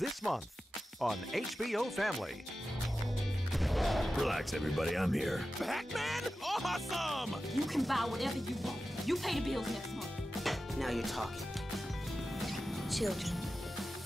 this month on HBO Family. Relax, everybody. I'm here. Pac-Man? Awesome! You can buy whatever you want. You pay the bills next month. Now you're talking. Children,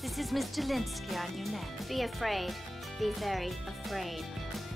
this is Mr. Linsky on your neck. Be afraid. Be very afraid.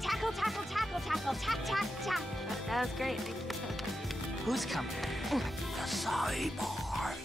Tackle, tackle, tackle, tackle, tack, tack, tack. That was great. Who's coming? Oh, the cyborg.